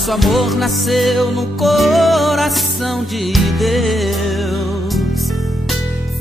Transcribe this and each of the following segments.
Nosso amor nasceu no coração de Deus.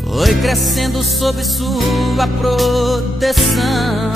Foi crescendo sob sua proteção.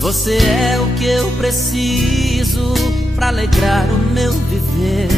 Você é o que eu preciso para alegrar o meu viver.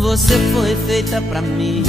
Você foi feita para mim.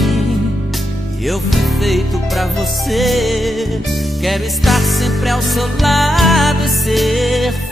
E eu fui feito para você. Quero estar sempre ao seu lado e ser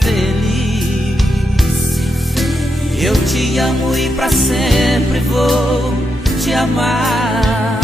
Eu te amo e para sempre vou te amar.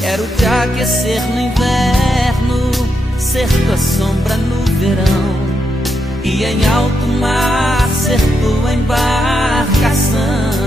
Quero te aquecer no inverno ser tua sombra no verão e em alto mar ser tua embarcação.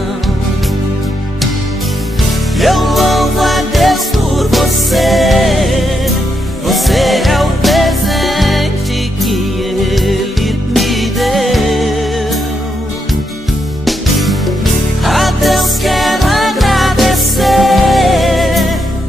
Deus quero agradecer.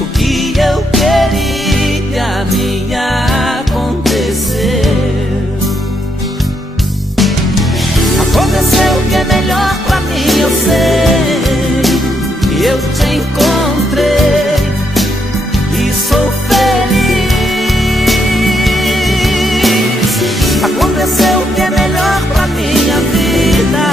O que eu queria, minha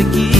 sempre.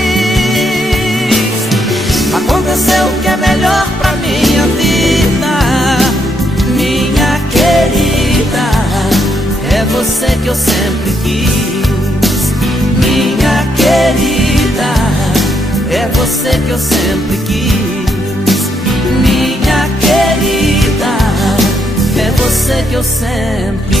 Que eu sempre quis.